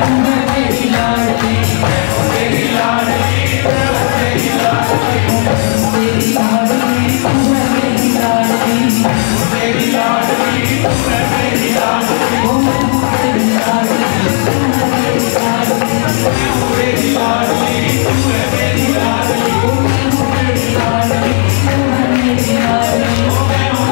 Amen.